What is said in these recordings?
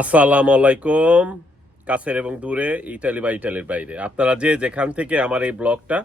আসসালামু আলাইকুম, কাছের এবং দূরে ইটালি বা ইটালির বাইরে। আপনারা যে যেখান থেকে আমার এই ব্লগটা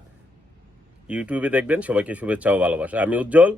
ইউটিউবে দেখবেন, সবাইকে শুভেচ্ছা ও ভালোবাসা। আমি উজ্জ্বল,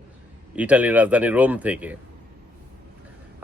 ইটালির রাজধানী রোম থেকে।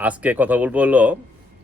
আজকে কথা বলব হলো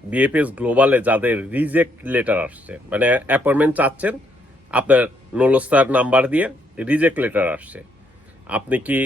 বিএফএস গ্লোবালে যাদের রিজেক্ট লেটার আসছে। মানে অ্যাপয়েন্টমেন্ট চাচ্ছেন, আপনার নোলস্তার নাম্বার দিয়ে রিজেক্ট লেটার আসছে। আপনি কি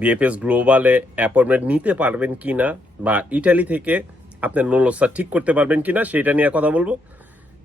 বিএফএস গ্লোবালে অ্যাপয়েন্টমেন্ট নিতে পারবেন কি না বা ইটালি থেকে আপনার নোলস্তা ঠিক করতে পারবেন কি না সেটা নিয়ে কথা বলব।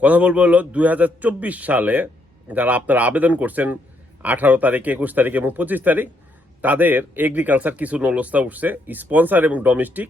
কথা বলব হলো দু হাজার চব্বিশ সালে যারা আপনারা আবেদন করছেন, আঠারো তারিখ, একুশ তারিখ এবং পঁচিশ তারিখ, তাদের এগ্রিকালচার কিছু নলস্তা উঠছে। স্পন্সার এবং ডোমেস্টিক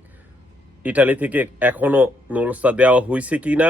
ইটালি থেকে এখনও নলস্তা দেওয়া হয়েছে কি না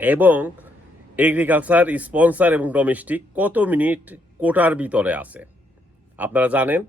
এবং এগ্রিকালচার স্পন্সার এবং ডোমেস্টিক কত মিনিট কোটার ভিতরে আছে? আপনারা জানেন,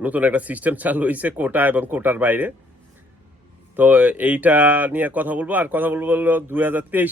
নতুন একটা সিস্টেম চালু হয়েছে কোটা এবং কোটার বাইরে। তো এইটা নিয়ে কথা বলব। আর কথা বলব হলো দুই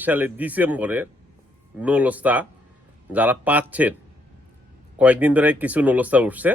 সালের ডিসেম্বরে নলস্তা যারা পাচ্ছেন, কয়েকদিন ধরে কিছু নলস্তা উঠছে।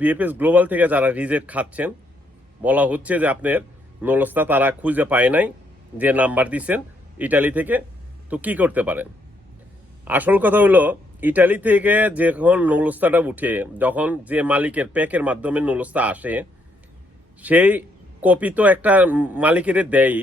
বিএফএস গ্লোবাল থেকে যারা রিজেক্ট খাচ্ছেন, বলা হচ্ছে যে আপনার নলস্তা তারা খুঁজে পায় নাই, যে নাম্বার দিছেন ইটালি থেকে। তো কি করতে পারেন? আসল কথা হলো ইটালি থেকে যখন নলস্তাটা উঠে, যখন যে মালিকের প্যাকের মাধ্যমে নলস্তা আসে, সেই কপি তো একটা মালিকের দেয়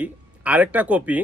আরেকটা কপি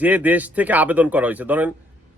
যে দেশ থেকে আবেদন করা হয়েছে, ধরেন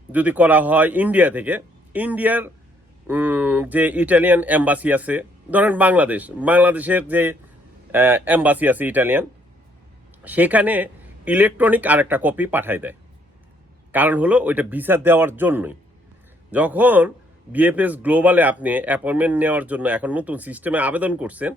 যদি করা হয় ইন্ডিয়া থেকে, ইন্ডিয়ার যে ইটালিয়ান এম্বাসি আছে, ধরেন বাংলাদেশ, বাংলাদেশের যে এম্বাসি আছে ইটালিয়ান, সেখানে ইলেকট্রনিক আরেকটা কপি পাঠায় দেয়। কারণ হলো ওইটা ভিসা দেওয়ার জন্যই। যখন বিএফএস গ্লোবালে আপনি অ্যাপয়েন্টমেন্ট নেওয়ার জন্য এখন নতুন সিস্টেমে আবেদন করছেন,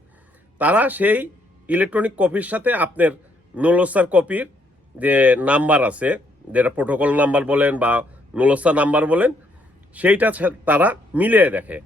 তারা সেই ইলেকট্রনিক কপির সাথে আপনার নোলসার কপির যে নাম্বার আছে, যেটা প্রোটোকল নাম্বার বলেন বা নোলসা নাম্বার বলেন, সেইটা তারা মিলিয়ে দেখে।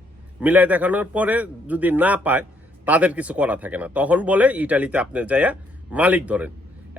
মিলিয়ে দেখানোর পরে যদি না পায়, তাদের কিছু করা থাকে না। তখন বলে ইটালিতে আপনি যাইয়া মালিক ধরেন।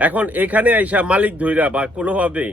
এখন এখানে আইসা মালিক ধইরা বা কোনোভাবেই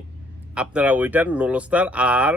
আপনারা ওইটার নলস্তার আর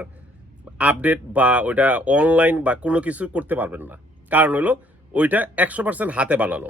আপডেট বা ওইটা অনলাইন বা কোনো কিছু করতে পারবেন না। কারণ হলো ওইটা একশো পার্সেন্ট হাতে বানানো।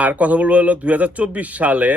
আর কথা বলব হলো দু হাজার চব্বিশ সালে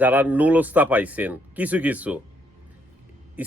যারা নুলস্তা পাইছেন, কিছু কিছু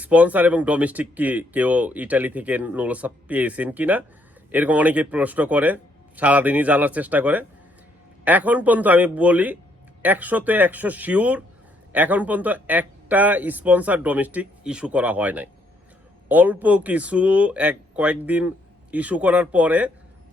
স্পন্সর এবং ডোমেস্টিক কি, কেউ ইটালি থেকে নুলস্তা পেয়েছেন কি না এরকম অনেকে প্রশ্ন করে, সারাদিনই জানার চেষ্টা করে। এখন পর্যন্ত আমি বলি, একশোতে একশো শিওর এখন পর্যন্ত একটা স্পন্সর ডোমেস্টিক ইস্যু করা হয় নাই। অল্প কিছু এক কয়েকদিন ইস্যু করার পরে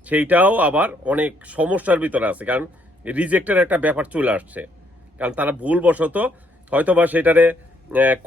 সেইটাও আবার অনেক সমস্যার ভিতরে আছে, কারণ রিজেক্টের একটা ব্যাপার চলে আসছে। কারণ তারা ভুলবশত হয়তোবা সেটারে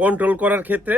কন্ট্রোল করার ক্ষেত্রে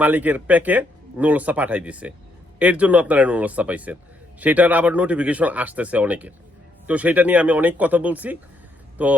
মালিকের প্যাকে নোলসা পাঠাই দিছে। এর জন্য আপনারা নোলসা পাইছেন। সেটার আবার নোটিফিকেশন আসতেছে অনেকের। তো সেটা নিয়ে আমি অনেক কথা বলছি। তো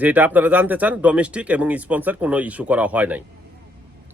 যেটা আপনারা জানতে চান ডোমেস্টিক এবং স্পন্সর কোনো ইস্যু করা হয় নাই।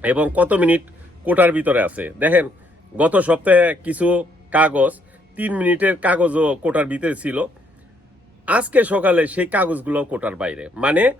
এবং কত মিনিট কোটার ভিতরে আছে? দেখেন, গত সপ্তাহে কিছু কাগজ, তিন মিনিটের কাগজও কোটার ভিতরে ছিল। আজকে সকালে সেই কাগজগুলো কোটার বাইরে। মানে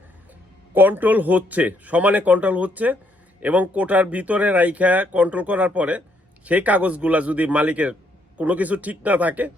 কন্ট্রোল হচ্ছে, সমানে কন্ট্রোল হচ্ছে এবং কোটার ভিতরে রাইখা কন্ট্রোল করার পরে সেই কাগজগুলা যদি মালিকের কোনো কিছু ঠিক না থাকে,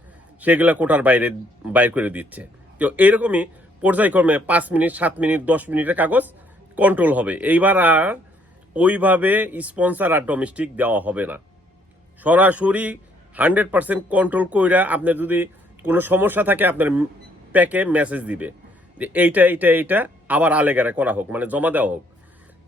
সেগুলা কোটার বাইরে বাইর করে দিচ্ছে। তো এরকমই পর্যায়ক্রমে পাঁচ মিনিট, সাত মিনিট, দশ মিনিটের কাগজ কন্ট্রোল হবে। এইবার আর ওইভাবে স্পন্সার আর ডোমেস্টিক দেওয়া হবে না। সরাসরি হান্ড্রেড পার্সেন্ট কন্ট্রোল কইরা আপনার যদি কোনো সমস্যা থাকে, আপনার প্যাকে মেসেজ দিবে যে এইটা এইটা এইটা আবার আলেগারে করা হোক মানে জমা দেওয়া হোক।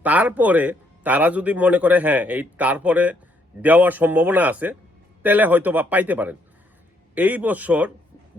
তারপরে তারা যদি মনে করে হ্যাঁ এই তারপরে দেওয়ার সম্ভাবনা আছে, তাহলে হয়তো বা পাইতে পারেন। এই বছর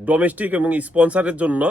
ডোমেস্টিক এবং স্পন্সারের জন্য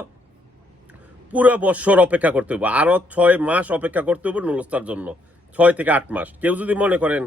পুরো বছর অপেক্ষা করতে হবে আরও ছয় মাস অপেক্ষা করতে হবে নুলস্তার জন্য। ছয় থেকে আট মাস। কেউ যদি মনে করেন,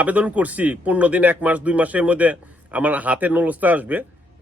আবেদন করছি, পনেরো দিন, এক মাস, দুই মাসের মধ্যে আমার হাতে নুলস্তা আসবে,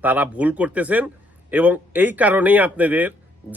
তারা ভুল করতেছেন এবং এই কারণেই আপনাদের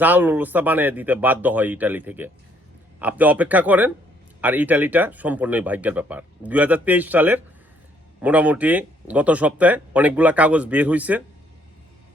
জাল নুলস্তা বানিয়ে দিতে বাধ্য হয় ইটালি থেকে। আপনি অপেক্ষা করেন, আর ইটালিটা সম্পূর্ণই ভাগ্যের ব্যাপার। দুই হাজার তেইশ সালের মোটামুটি গত সপ্তাহে অনেকগুলা কাগজ বের হয়েছে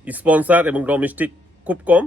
স্পন্সার এবং ডোমেস্টিক খুব কম।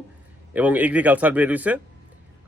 এবং এগ্রিকালচার বের হয়েছে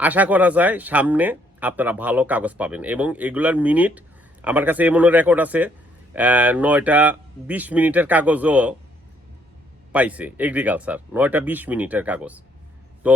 আশা করা যায় সামনে আপনারা ভালো কাগজ পাবেন এবং এগুলার মিনিট আমার কাছে এমনও রেকর্ড আছে নয়টা বিশ মিনিটের কাগজও পাইছে এগ্রিকালচার নয়টা বিশ মিনিটের কাগজ। তো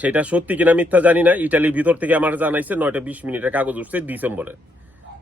সেটা সত্যি কিনা মিথ্যা জানি না, ইটালির ভিতর থেকে আমার জানাইছে নয়টা বিশ মিনিটের কাগজ উঠছে ডিসেম্বরে।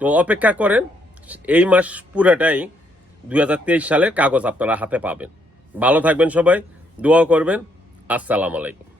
তো অপেক্ষা করেন, এই মাস পুরাটাই দুই সালের কাগজ আপনারা হাতে পাবেন। ভালো থাকবেন সবাই দোয়া করবেন। আসসালামু আলাইকুম।